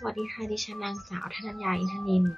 สวัสดีค่ะ ดิฉันนางสาวธนัญญาอินทนินท์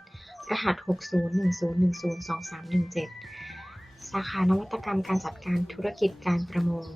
รหัส 6010102317 สาขานวัตกรรมการจัดการธุรกิจการประมง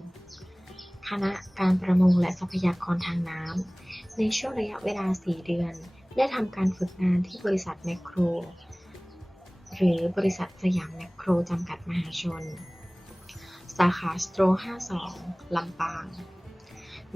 คณะการประมงและทรัพยากรทางน้ำ ในช่วงระยะเวลา 4 เดือน ได้ทำการฝึกงานที่บริษัทแมคโคร หรือบริษัทสยามแมคโครจำกัดมหาชน สาขาสโตร52 ลำปาง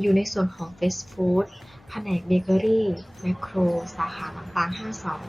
อยู่ในส่วนของเฟสฟู้ดแผนกเบเกอรี่แมคโคร สาขาลำปาง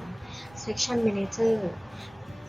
52 Section Manager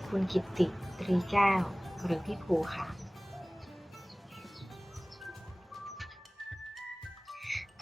คุณกิตติตรีแก้ว หรือพี่ภูค่ะ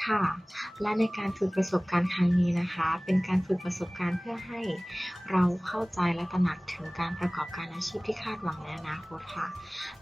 ค่ะ และในการฝึกประสบการณ์ครั้งนี้นะคะ เป็นการฝึกประสบการณ์เพื่อให้เราเข้าใจและตระหนักถึงการประกอบการอาชีพที่คาดหวังในอนาคตค่ะ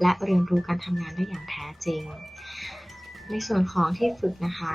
และเรียนรู้การทำงานได้อย่างแท้จริง ในส่วนของที่ฝึกนะคะ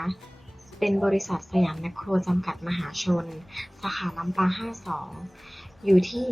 เป็นบริษัทสยามแมคโครจำกัดมหาชน สาขาลำปาง 52 อยู่ที่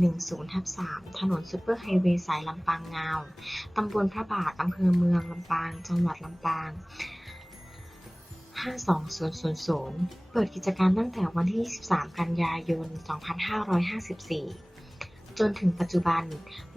110ทับ3ถนนซุปเปอร์ไฮเวย์สายลำปางงาว ตำบลพระบาท อำเภอเมืองลำปาง จังหวัดลำปาง 52000 เปิดกิจการตั้งแต่วันที่ 23 กันยายน 2554 จนถึงปัจจุบัน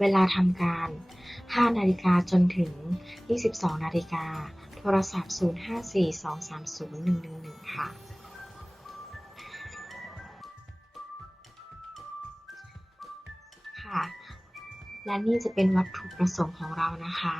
เวลาทำการ 5 นาฬิกาจนถึง 22 นาฬิกา โทรศัพท์ 0542301111 ค่ะ ค่ะ และนี่จะเป็นวัตถุประสงค์ของเรานะคะ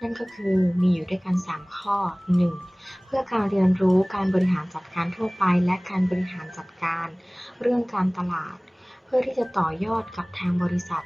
นั่นก็คือมีอยู่ด้วยกัน 3 ข้อ 1. เพื่อการเรียนรู้การบริหารจัดการทั่วไป และการบริหารจัดการ เรื่องการตลาด เพื่อที่จะต่อยอดกับทางบริษัท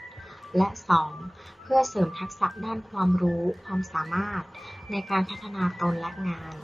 และ 2. เพื่อเสริมทักษะด้านความรู้ ความสามารถ ในการพัฒนาตนและงาน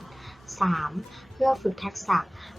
3. เพื่อฝึกทักษะ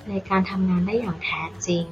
ในการทำงานได้อย่างแท้จริง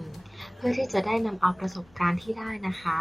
เพื่อที่จะได้นำเอาประสบการณ์ที่ได้นะคะ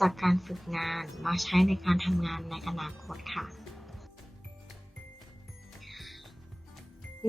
จากการฝึกงานมาใช้ในการทำงานในอนาคตค่ะ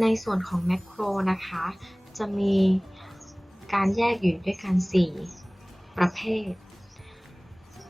ในส่วนของแมคโครนะคะ จะมีการแยกอยู่ด้วยกัน 4 ประเภท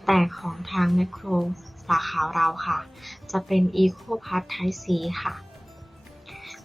แต่ของทางแมคโครสาขาเราค่ะ จะเป็น Eco p a t Type C ค่ะ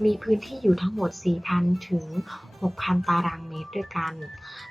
มีพื้นที่อยู่ทั้งหมด 4,000 ถึง 6,000 ตารางเมตรด้วยกัน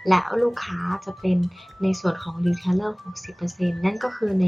และลูกค้าจะเป็นในส่วนของ Retailer 60%นั่นก็คือใน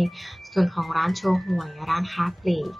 ส่วนของร้านโชว์หวย ร้านค้าปลีก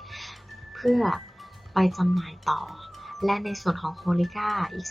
เพื่อไปจำหน่ายต่อ และในส่วนของโคลิก้าอีก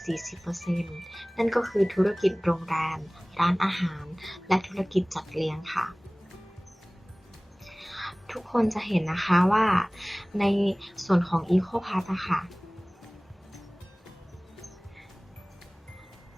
40%นั่นก็คือธุรกิจโรงแรม ร้านอาหาร และธุรกิจจัดเลี้ยงค่ะ ทุกคนจะเห็นนะคะว่าในส่วนของ Eco p a r t อะค่ะ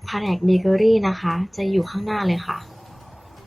แผนกเบเกอรี่นะคะ จะอยู่ข้างหน้าเลยค่ะ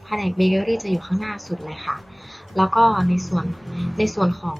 แผนกเบเกอรี่จะอยู่ข้างหน้าสุดเลยค่ะ แล้วก็ในส่วนในส่วนของ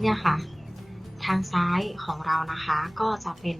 เนี่ยค่ะ ทางซ้ายของเรานะคะ ก็จะเป็น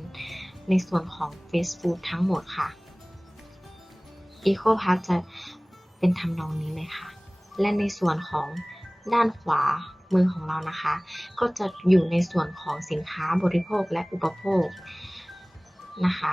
ในส่วนของ Facebook ทั้งหมดค่ะ EcoPath จะเป็นทำนองนี้เลยค่ะ และในส่วนของด้านขวามือของเรานะคะ ก็จะอยู่ในส่วนของสินค้าบริโภคและอุปโภคนะคะ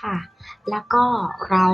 ค่ะ แล้วก็เรา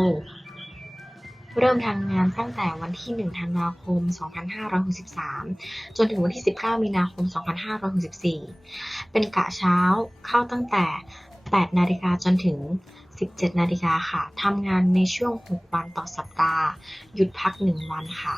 เริ่มทำงานตั้งแต่วันที่ 1 ธันวาคม 2563 จนถึงวันที่ 19 มีนาคม 2564 เป็นกะเช้าเข้าตั้งแต่ 8 นาฬิกาจนถึง 17 นาฬิกาค่ะ ทำงานในช่วง 6 วันต่อสัปดาห์ หยุดพัก 1 วันค่ะ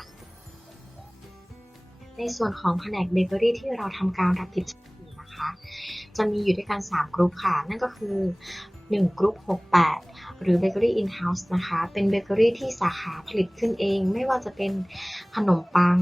ในส่วนของแผนกเบเกอรี่ที่เราทำการรับผิดชอบนะคะ จะมีอยู่ด้วยกัน 3 กลุ่มค่ะ นั่นก็คือ 1กลุ่ม68 หรือเบเกอรี่ in-house นะคะ เป็นเบเกอรี่ที่สาขาผลิตขึ้นเอง ไม่ว่าจะเป็นขนมปัง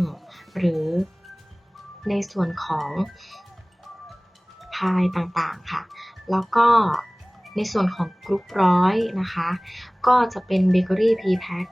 หรือในส่วนของพายต่างๆค่ะ แล้วก็ในส่วนของกรุ๊ปร้อยนะคะ ก็จะเป็นเบเกอรี่ P-Pack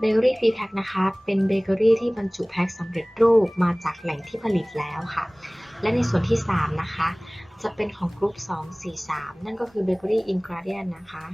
เบเกอรี่ P-Pack นะคะ เป็นเบเกอรี่ที่บรรจุแพ็คสำเร็จรูปมาจากแหล่งที่ผลิตแล้วค่ะ และในส่วนที่ 3 นะคะ จะเป็นของกรุ๊ป243 นั่นก็คือเบเกอรี่ ingredient นะคะ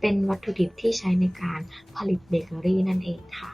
เป็นวัตถุดิบที่ใช้ในการผลิตเบเกอรี่นั่นเองค่ะ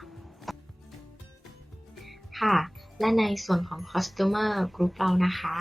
ค่ะ และในส่วนของ customer group เรานะคะ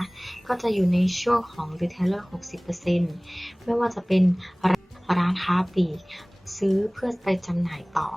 ก็จะอยู่ในช่วงของ retailer 60%ไม่ว่าจะเป็นร้านค้าปลีกซื้อเพื่อไปจำหน่ายต่อ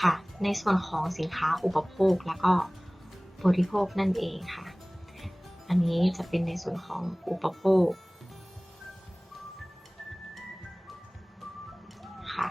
ค่ะ ในส่วนของสินค้าอุปโภคแล้วก็บริโภคนั่นเองค่ะ อันนี้จะเป็นในส่วนของอุปโภคค่ะ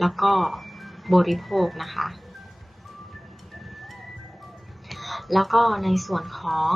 แล้วก็บริโภคนะคะ แล้วก็ในส่วนของ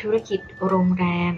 ธุรกิจโรงแรม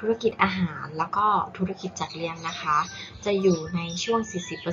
ธุรกิจอาหาร แล้วก็ธุรกิจจัดเลี้ยงนะคะ จะอยู่ในช่วง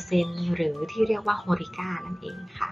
40%หรือที่เรียกว่าโฮริก้านั่นเองค่ะ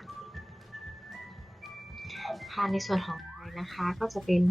ค่ะในส่วนของอะไรนะคะก็จะเป็น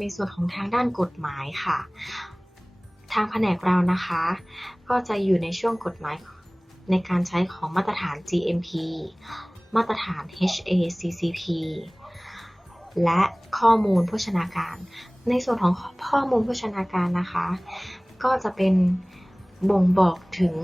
ในส่วนของทางด้านกฎหมายค่ะ ทางแผนกเรานะคะ ก็จะอยู่ในช่วงกฎหมายในการใช้ของมาตรฐาน GMP มาตรฐาน HACCP และข้อมูลโภชนาการ ในส่วนของข้อมูลโภชนาการนะคะ ก็จะเป็นบ่งบอกถึง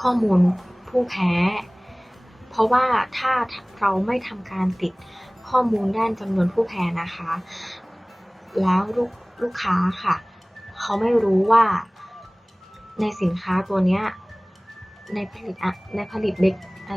ข้อมูลผู้แพ้ เพราะว่าถ้าเราไม่ทำการติดข้อมูลด้านจำนวนผู้แพ้นะคะ แล้วลูกลูกค้าค่ะ เขาไม่รู้ว่าในสินค้าตัวเนี้ยในผลิตในผลิตเบกไอ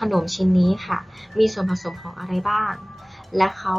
ขนมชิ้นนี้ค่ะ มีส่วนผสมของอะไรบ้าง และเขา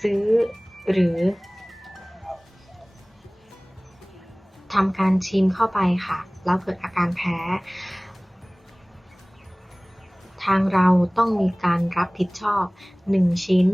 ซื้อหรือทำการชิมเข้าไปค่ะ แล้วเกิดอาการแพ้างเราต้องมีการรับผิดชอบ 1 ชิ้น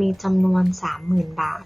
มีจำนวน 30,000 บาท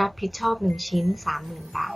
รับผิดชอบ 1 ชิ้น 30,000 บาท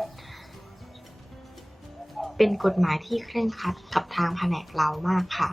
เป็นกฎหมายที่เคร่งครัดกับทางแผนกเรามากค่ะ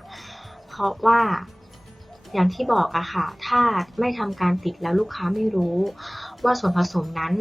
เพราะว่าอย่างที่บอกอะค่ะ ถ้าไม่ทำการติดแล้วลูกค้าไม่รู้ว่าส่วนผสมนั้น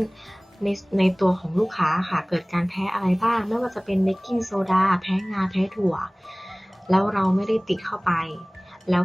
ในในตัวของลูกค้าค่ะ เกิดการแพ้อะไรบ้าง ไม่ว่าจะเป็นเบกกิ้งโซดา แพ้งา แพ้ถั่ว แล้วเราไม่ได้ติดเข้าไป แล้ว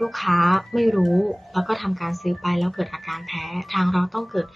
ลูกค้าไม่รู้แล้วก็ทำการซื้อไปแล้วเกิดอาการแพ้ ทางเราต้องเกิด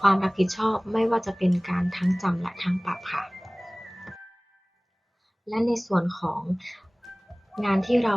ความรับผิดชอบไม่ว่าจะเป็นการทั้งจำและทั้งปรับค่ะ และในส่วนของงานที่เรา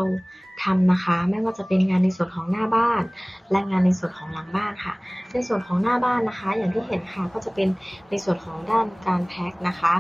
ทำนะคะ ไม่ว่าจะเป็นงานในส่วนของหน้าบ้าน และงานในส่วนของหลังบ้านค่ะ ในส่วนของหน้าบ้านนะคะ อย่างที่เห็นค่ะก็จะเป็นในส่วนของด้านการแพ็คนะคะ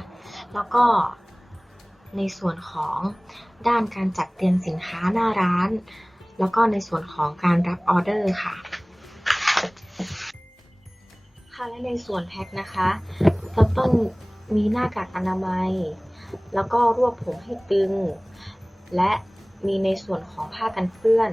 แล้วก็ ในส่วนของด้านการจัดเตรียงสินค้าหน้าร้าน แล้วก็ในส่วนของการรับออเดอร์ค่ะค่ะและในส่วนแพ็คนะคะเราต้องมีหน้ากากอนามัย แล้วก็รวบผมให้ตึง และมีในส่วนของผ้ากันเปื้อน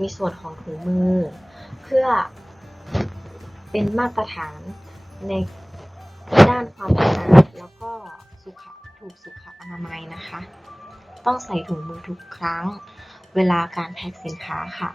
มีส่วนของถุงมือ เพื่อเป็นมาตรฐานในด้านความสะอาดแล้วก็สุข ถูกสุขอนามัยนะคะ ต้องใส่ถุงมือทุกครั้ง เวลาการแพ็คสินค้าค่ะ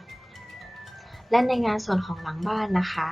และในงานส่วนของหลังบ้านนะคะ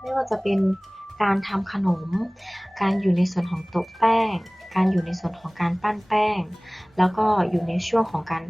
ไม่ว่าจะเป็นการทำขนม การอยู่ในส่วนของโต๊ะแป้ง การอยู่ในส่วนของการปั้นแป้ง แล้วก็อยู่ในช่วงของการ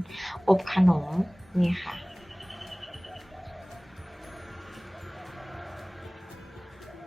อบขนมนี่ค่ะ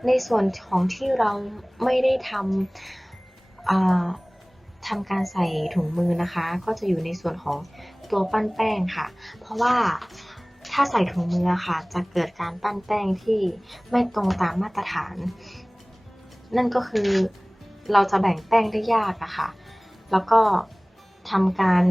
ในส่วนของที่เราไม่ได้ทำ ทำการใส่ถุงมือนะคะ ก็จะอยู่ในส่วนของตัวปั้นแป้งค่ะ เพราะว่าถ้าใส่ถุงมือค่ะ จะเกิดการปั้นแป้งที่ไม่ตรงตามมาตรฐาน นั่นก็คือเราจะแบ่งแป้งได้ยากอะค่ะ แล้วก็ทำการ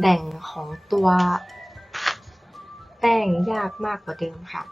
แบ่งของตัวแป้งยากมากกว่าเดิมค่ะ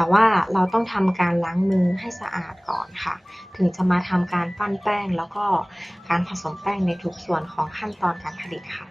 แต่ว่าเราต้องทำการล้างมือให้สะอาดก่อนค่ะ ถึงจะมาทำการปั้นแป้งแล้วก็การผสมแป้งในทุกส่วนของขั้นตอนการผลิตค่ะ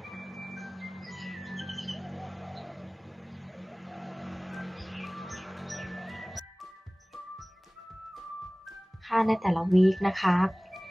ค่ะในแต่ละวีคนะคะ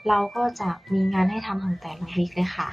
เราก็จะมีงานให้ทำของแต่ละวีคเลยค่ะ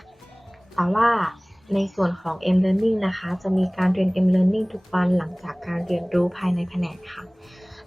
แต่ว่า ในส่วนของ M Learning นะคะ จะมีการเรียน M Learning ทุกวันหลังจากการเรียนรู้ภายในแผนกค่ะ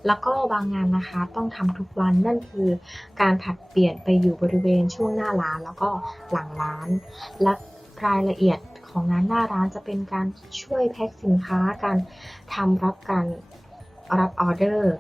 แล้วก็บางงานนะคะต้องทำทุกวันนั่นคือการผัดเปลี่ยนไปอยู่บริเวณช่วงหน้าร้านแล้วก็หลังร้าน และรายละเอียดของงานหน้าร้านจะเป็นการช่วยแพ็คสินค้าการทำรับการรับออเดอร์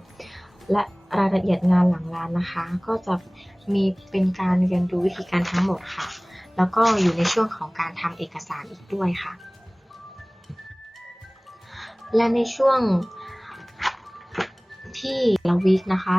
และรายละเอียดงานหลังร้านนะคะ ก็จะมีเป็นการเรียนรู้วิธีการทั้งหมดค่ะ แล้วก็อยู่ในช่วงของการทำเอกสารอีกด้วยค่ะ และในช่วงที่ละวีคนะคะ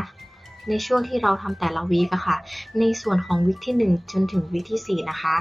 ในช่วงที่เราทำแต่ละวีคอะค่ะ ในส่วนของวีคที่ 1 จนถึงวีคที่ 4 นะคะ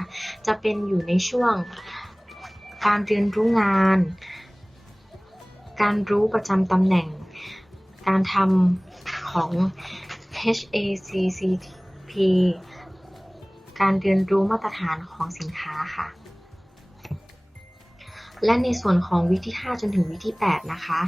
จะเป็นอยู่ในช่วงการเรียนรู้งาน การรู้ประจำตำแหน่ง การทำของ HACCP การเรียนรู้มาตรฐานของสินค้าค่ะ และในส่วนของวิที่ 5 จนถึงวิที่ 8 นะคะ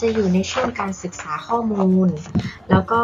จะอยู่ในช่วงการศึกษาข้อมูล แล้วก็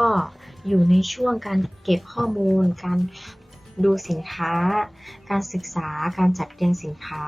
อยู่ในช่วงการเก็บข้อมูล การดูสินค้า การศึกษา การจัดเรียงสินค้า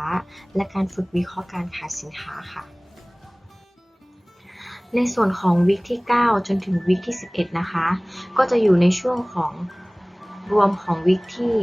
และการฝึกวิเคราะห์การขายสินค้าค่ะ ในส่วนของวิกที่ 9 จนถึงวิกที่ 11 นะคะ ก็จะอยู่ในช่วงของ รวมของวิกที่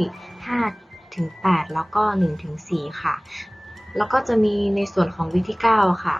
5 ถึง 8 แล้วก็ 1 ถึง 4 ค่ะ แล้วก็จะมีในส่วนของวิกที่ 9 ค่ะ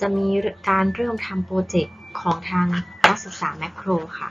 จะมีการเริ่มทำโปรเจกต์ของทางนักศึกษาแมคโครค่ะ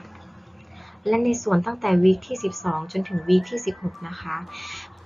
และในส่วนตั้งแต่วีคที่ 12 จนถึงวีคที่ 16 นะคะ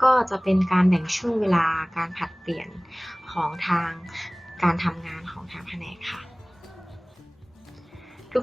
ก็จะเป็นการแบ่งช่วงเวลาการผัดเปลี่ยนของทางการทำงานของทางแผนกค่ะ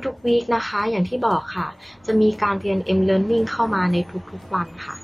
ทุกๆวีคนะคะ อย่างที่บอกค่ะ จะมีการเรียน M Learning เข้ามาในทุกๆวันค่ะ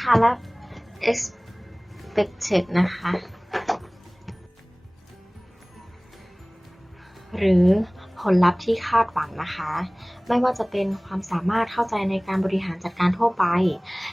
ค่ะและ expected นะคะ หรือผลลัพธ์ที่คาดหวังนะคะ ไม่ว่าจะเป็นความสามารถเข้าใจในการบริหารจัดการทั่วไป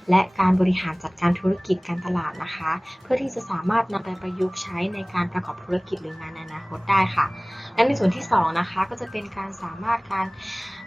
และการบริหารจัดการธุรกิจการตลาดนะคะ เพื่อที่จะสามารถนำไปประยุกต์ใช้ในการประกอบธุรกิจหรืองานในอนาคตได้ค่ะ และในส่วนที่ 2 นะคะ ก็จะเป็นการสามารถการ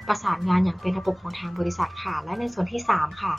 ประสานงานอย่างเป็นระบบของทางบริษัทค่ะ และในส่วนที่ 3 ค่ะ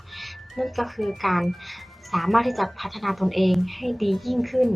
นั่นก็คือการสามารถที่จะพัฒนาตนเองให้ดียิ่งขึ้น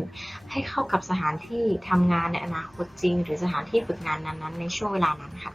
ให้เข้ากับสถานที่ทำงานในอนาคตจริง หรือสถานที่ฝึกงานนั้นๆ ในช่วงเวลานั้นค่ะ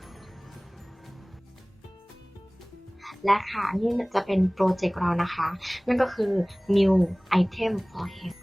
และค่ะนี่จะเป็นโปรเจกต์เรานะคะ นั่นก็คือ new item for health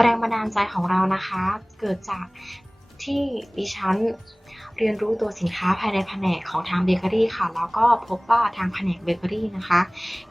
แรงบันดาลใจของเรานะคะ เกิดจากที่ดิฉันเรียนรู้ตัวสินค้าภายในแผนกของทางเบเกอรี่ค่ะ แล้วก็พบว่าทางแผนกเบเกอรี่นะคะ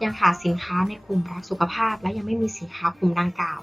ยังขาดสินค้าในกลุ่มรักสุขภาพ และยังไม่มีสินค้ากลุ่มดังกล่าว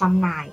จำหน่าย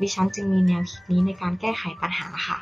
ดิฉันจึงมีแนวคิดนี้ในการแก้ไขปัญหาค่ะ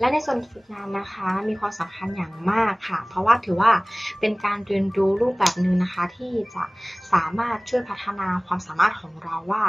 และในส่วนฝึกงานนะคะมีความสำคัญอย่างมากค่ะ เพราะว่าถือว่าเป็นการเรียนรู้รูปแบบหนึ่งนะคะ ที่จะสามารถช่วยพัฒนาความสามารถของเราว่า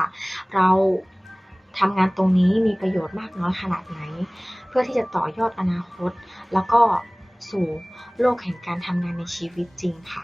เราทำงานตรงนี้มีประโยชน์มากน้อยขนาดไหน เพื่อที่จะต่อยอดอนาคต แล้วก็สู่โลกแห่งการทำงานในชีวิตจริงค่ะ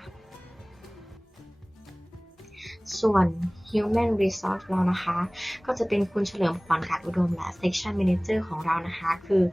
ส่วน Human Resource เรานะคะ ก็จะเป็นคุณเฉลิมขวัญการอุดมและ Section Manager ของเรานะคะ คือ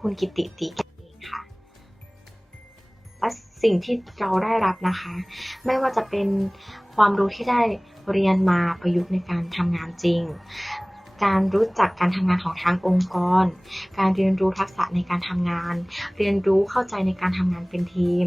คุณกิติตีแกเองค่ะและสิ่งที่เราได้รับนะคะ ไม่ว่าจะเป็นความรู้ที่ได้เรียนมาประยุกต์ในการทำงานจริง การรู้จักการทำงานของทางองค์กร การเรียนรู้ทักษะในการทำงาน เรียนรู้เข้าใจในการทำงานเป็นทีม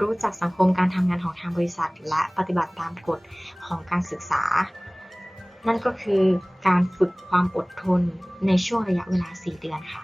รู้จักสังคมการทำงานของทางบริษัท และปฏิบัติตามกฎ ของการศึกษา นั่นก็คือการฝึกความอดทนในช่วงระยะเวลา 4 เดือนค่ะ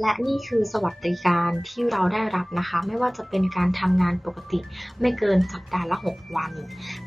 และนี่คือสวัสดิการที่เราได้รับนะคะ ไม่ว่าจะเป็นการทำงานปกติไม่เกินสัปดาห์ละ 6 วัน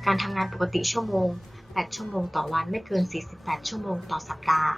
การทำงานปกติชั่วโมง8ชั่วโมงต่อวันไม่เกิน 48 ชั่วโมงต่อสัปดาห์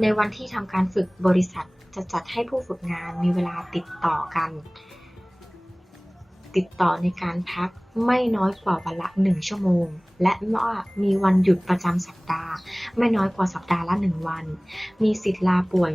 ในวันที่ทำการฝึกบริษัทจะจัดให้ผู้ฝึกงานมีเวลาติดต่อกัน ติดต่อในการพักไม่น้อยกว่าวันละ 1 ชั่วโมง และว่ามีวันหยุดประจำสัปดาห์ ไม่น้อยกว่าสัปดาห์ละ 1 วัน มีสิทธิ์ลาป่วย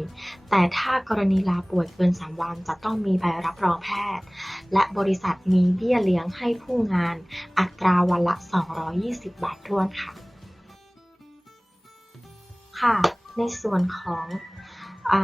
แต่ถ้ากรณีลาป่วยเกิน 3 วันจะต้องมีใบรับรองแพทย์ และบริษัทมีเบี้ยเลี้ยงให้ผู้งาน อัตราวันละ 220 บาทท้วนค่ะ ค่ะ ในส่วนของอ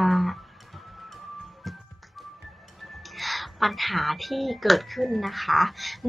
ปัญหาที่เกิดขึ้นนะคะ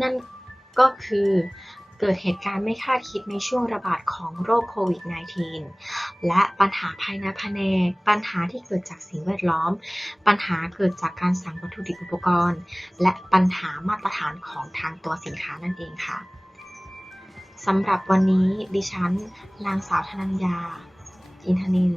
นั่นก็คือเกิดเหตุการณ์ไม่คาดคิดในช่วงระบาดของโรคโควิด -19 และปัญหาภายในแผนกปัญหาที่เกิดจากสิ่งแวดล้อม ปัญหาเกิดจากการสั่งวัตถุดิบอุปกรณ์ และปัญหามาตรฐานของทางตัวสินค้านั่นเองค่ะสำหรับวันนี้ดิฉัน นางสาวธนัญญา อินทนิน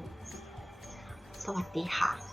สวัสดีค่ะ